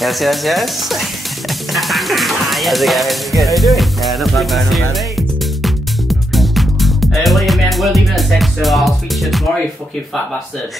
Yes, yes, yes. How's it going? Is it good? How you doing? Yeah, not bad, man, not bad. Uh, well, yeah, mate, we're leaving at 6, so I'll speak to you tomorrow, you fucking fat bastard.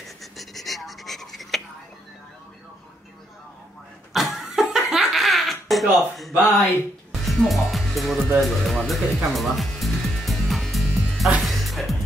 Fuck off, bye. Some other bird what they want. Look at the camera, man.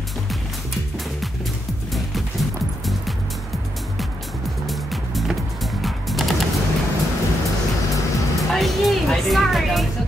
Sorry.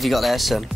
Have you got there, son?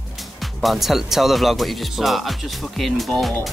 On, tell, tell the vlog what you just So bought. I've just fucking bought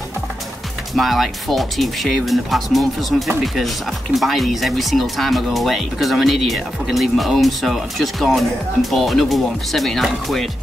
my like 14th shave in the past month or something because I fucking buy these every single time I go away because I'm an idiot. I fucking leave them at home. So I've just gone and bought another one for 79 quid.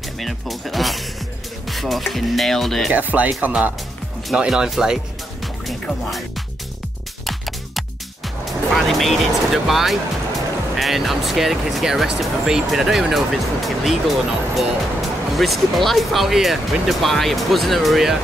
Get me in a poke at that. fucking nailed it. Get a flake on that. 99 flake. Fucking come on. Finally made it to Dubai, and I'm scared in case I get arrested for vaping. I don't even know if it's fucking legal or not, but I'm risking my life out here. We're in Dubai, I'm buzzing over here.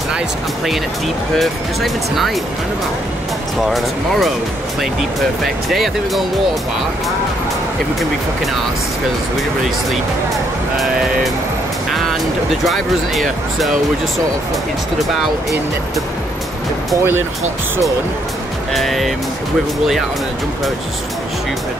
Tonight I'm playing at Deep Perfect. Just not even tonight. Round about Tomorrow, tomorrow playing Deep Perfect. Today I think we're going water park. If we can be fucking arse because we didn't really sleep. Um, and the driver isn't here, so we're just sort of fucking stood about in the, the boiling hot sun um, with a woolly hat on and a jumper, which is stupid.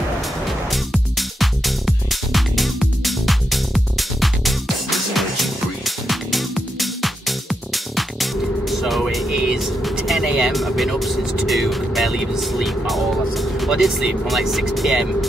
So it is 10 a.m. I've been up since 2, could barely even sleep at all. Well, I did sleep from like 6 p.m.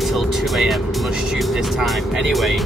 till 2 a.m. Much stupidest time. Anyway,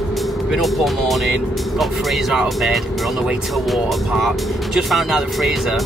been up all morning, got Fraser out of bed. We're on the way to a water park. Just found out that Fraser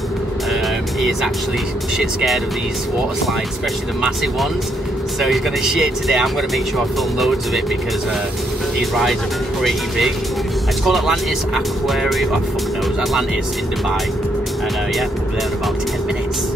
um, is actually shit scared of these water slides, especially the massive ones. So he's gonna shit today. I'm gonna make sure I film loads of it because uh, these rides are pretty big. It's called Atlantis Aquarium. Oh fuck knows, Atlantis in Dubai. And uh, yeah, we'll be there in about 10 minutes.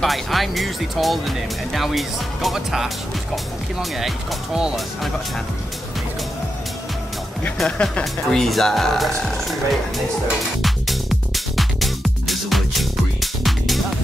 Right, I'm usually taller than him, and now he's got a tash, he's got fucking long hair, he's got taller, and I've got a tan. Breezer. That's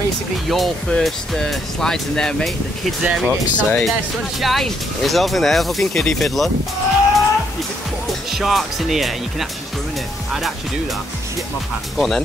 basically your first uh, slides in there, mate. The kids there, Fuck's getting yourself in sake. there, sunshine. Yourself in there, fucking kiddie fiddler. You could put sharks in here, and you can actually swim in it. I'd actually do that. Shit my pants. Go on then.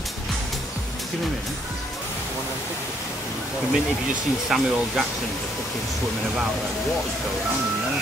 Give me a minute. The minute if you just seen Samuel Jackson just fucking swimming about, like, what is going on in there?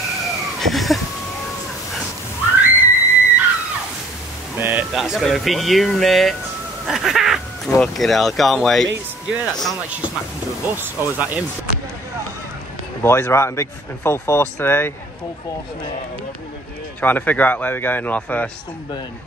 mate, that's gonna be you, mate. Fucking hell, can't wait. Mate, you hear that sound like she smacked into a bus? Or was that him? The boys are out in big, in full force today, Full force, mate. trying to figure out where we're going on our first. Sunburn.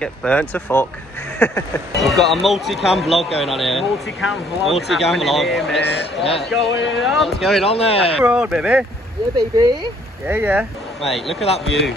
Get burnt to fuck. We've got a multi-cam vlog going on here. Multi-cam vlog. Multi-cam happening vlog. Here, mate. Yes, yeah. What's going on? What's going on there? Road, baby. Yeah, baby. Yeah, yeah. Mate, look at that view.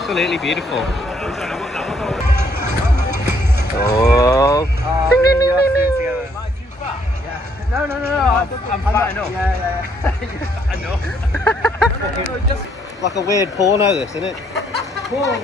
Absolutely beautiful. Oh. Ding, ding, ding, ding, ding. No, no, no, no. I'm, I'm fat enough. Yeah, yeah, yeah. I know. Like a weird porno, this, isn't it? Porn.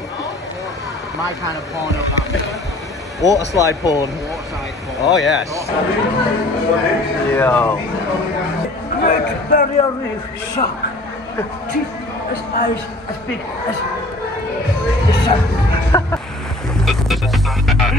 My kind of porn of that. Um, water slide porn. Waterside porn. Oh, yes. Yo. Great Barrier Reef shark. Teeth as eyes as big as the sun. Down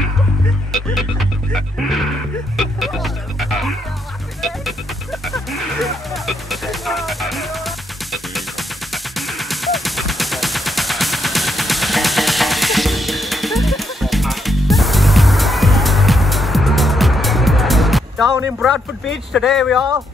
in Bradford Beach today we are.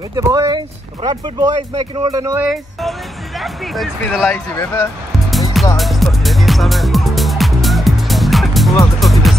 With the boys. The Bradford boys making all the noise. Let's be the lazy river.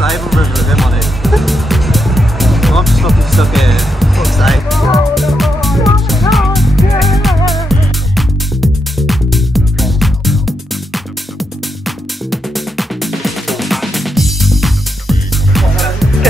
About the fucking disabled river with him on it? I'm just fucking stuck here. Fuck's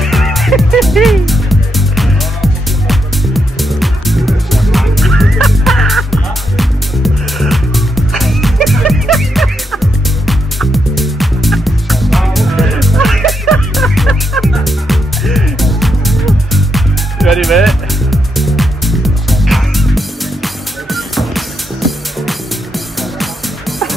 sake.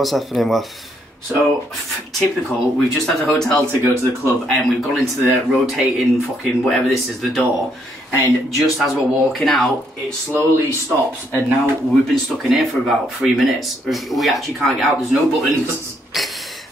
What's happening, Waff? So, typical, we've just had a hotel to go to the club and we've gone into the rotating fucking whatever this is, the door. And just as we're walking out, it slowly stops and now we've been stuck in here for about three minutes. We actually can't get out, there's no buttons.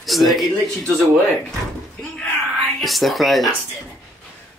Stuck. it literally doesn't work. It's stuck right. Bastard.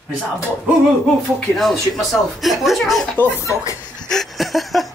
Is that a button? Oh, oh, oh, fucking hell, shit myself. Watch out. Oh, fuck.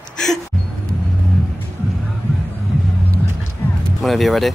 Whenever you're ready.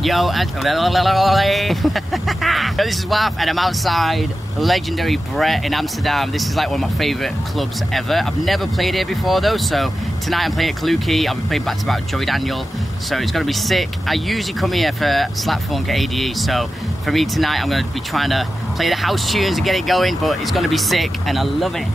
Yo, and- this is Waff, and I'm outside legendary Bret in Amsterdam. This is like one of my favourite clubs ever. I've never played here before though, so tonight I'm playing at Kaluki. I'll be playing back to back Joey Daniel, so it's gonna be sick. I usually come here for Slapfunk at ADE, so for me tonight I'm gonna be trying to play the house tunes and get it going, but it's gonna be sick, and I love it.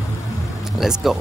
Let's go.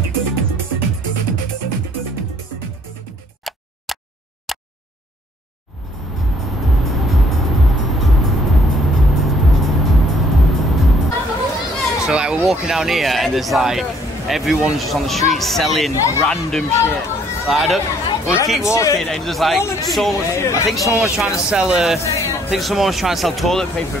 Down here and there's like everyone's just on the street selling random shit. Like, I don't. We'll keep walking and there's like so. much- I think someone was trying to sell a. I think someone was trying to sell toilet paper.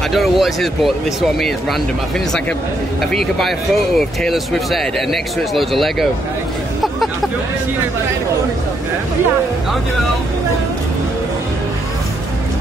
I don't know what it is, but this is what I mean. It's random. I think it's like a. I think you could buy a photo of Taylor Swift's head, and next to it's loads of Lego.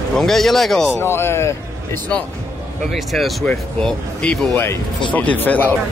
Go and get your Lego. It's not. Uh, it's not. I don't think it's Taylor Swift, but either way, It's fucking fit well, though.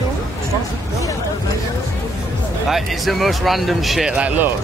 Like, it's the most random shit. Like, look.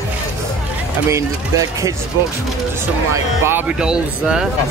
I mean, their kids' books, some like Barbie dolls there. Oh.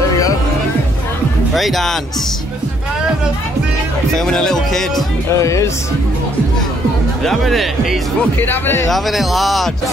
There we go. Great dance. Filming a little kid. There he is. He's having it. He's fucking having He's it. having it large. We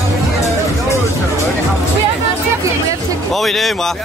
have no ticket. We have ticket. What are we doing, Waff?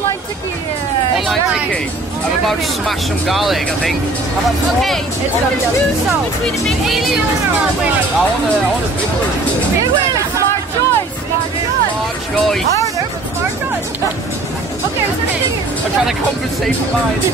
We have the online ticket. Uh, Online ticket. I'm about to smash some garlic, I think. Okay, it's gonna do so. Between a big Willie and a small Willie. I want a, I want a big one. Big Willie, smart choice. Smart choice. Smart choice. Harder, but smart choice. okay, so the thing is, I'm trying to compensate for mine.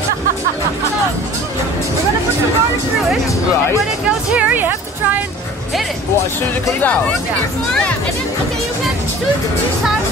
we're gonna put some garlic through it. Right. And when it goes here, you have to try and hit it. What, as soon as it comes out? Yeah. And then, okay, you can do it two times.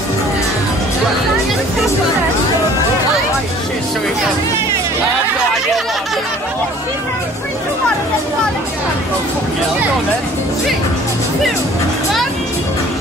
Right, shit, so we go. I have no idea what I'm doing. Three, two, one, and then garlic. Yeah, go on then. Three, two, one.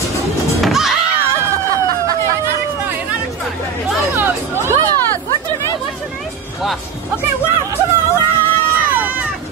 What's your name? Laugh. Okay, wow. Come on, wow.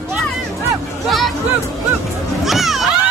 Wow. Wow. Woo, woo. Ah!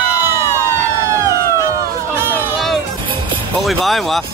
What are we buying, Waff?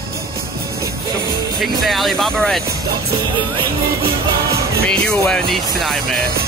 King's Day Alibaba Red. Me and you were wearing these tonight, mate.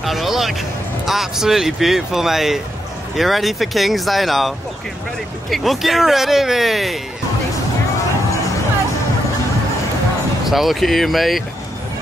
How do I look? Absolutely beautiful, mate. You ready for King's Day now? Fucking ready for King's Fucking Day now. ready, mate. So look at you, mate.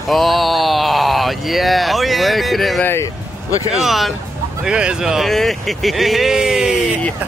Oh, yeah. Oh, yeah, Look at baby. it, mate. Look at Come on. Look at it as well. Hey.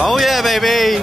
Oh yeah, baby.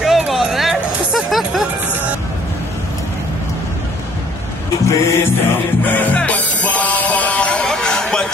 Come on,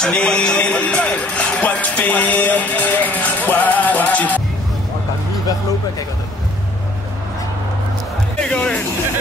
What you need, what you feel, why don't you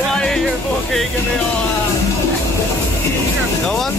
Why are you fucking me all No one?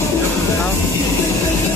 No.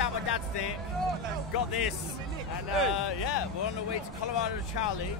Out my dad's dick. Got this. And uh, yeah, we're on the way to Colorado to Charlie.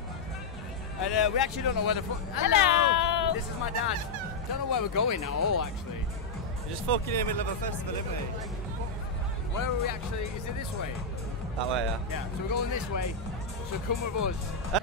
And uh, we actually don't know where the fuck. Hello. This is my dad. Don't know where we're going at all, actually. You're just fucking in the middle of a festival, isn't we? Where are we actually? Is it this way? That way, yeah. Yeah. So we're going this way. So come with us.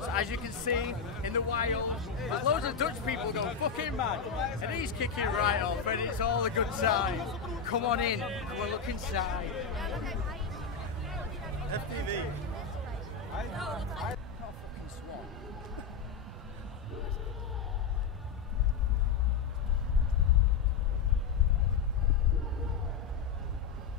So as you can see in the wild, there's loads of Dutch people going fucking mad, and he's kicking right off, and it's all a good time. Come on in, and we'll look inside. FTV.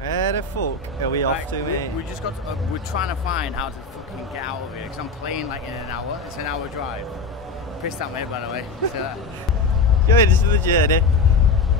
Where the fuck are we off to, we- We just got. To, uh, we're trying to find how to fucking get out of here because I'm playing like in an hour. It's an hour drive. Pissed at me, by the way. So, Yo, this is the journey.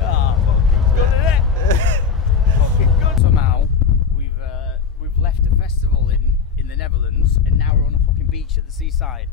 ah, fucking good, isn't it? fucking good. Somehow we've uh, we've left a festival in in the Netherlands and now we're on a fucking beach at the seaside.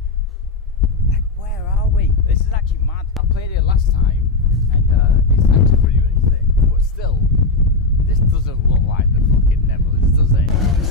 Like, where are we? This is actually mad. I played here last time and uh, it's actually pretty really sick. But still, this doesn't look like the fucking Netherlands, does it?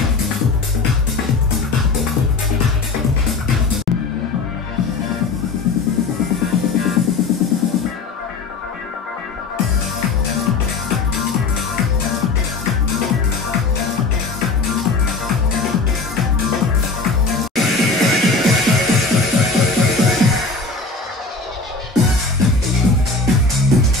Feel.